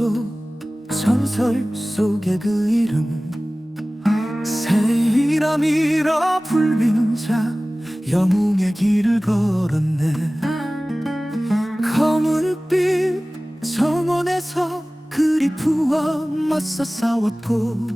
속 전설 속의 그 이름. 세이람이라 불리는 자 영웅의 길을 걸었네. 검은빛 정원에서 그리프와 맞서 싸웠고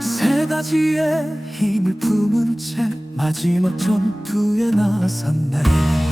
세 가지의 힘을 품은 채 마지막 전투에 나섰네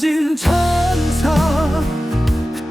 잊혀진 천사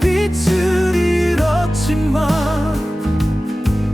빛을 잃었지만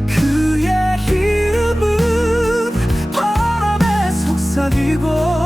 그의 이름은 바람에 속삭이고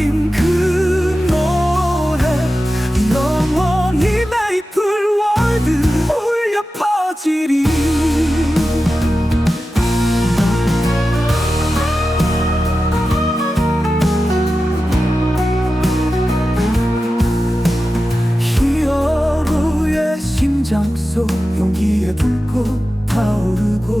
심장 속 용기에 불꽃 타오르고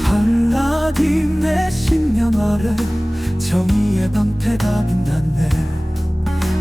발라딘의 신명 아래 정의의 방패가 빛났네.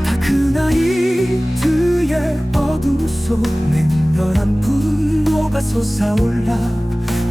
다 그 나이트의 어둠 속 맹렬한 분노가 솟아올라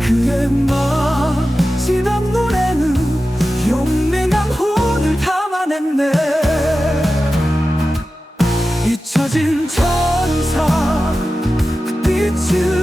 그의 마지막 노래는 용맹한 혼을 담아냈네. 잊혀진 천사 빛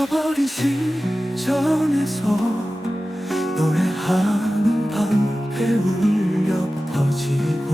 잊혀버린 시전에서 노래하는 밤에 울려 퍼지고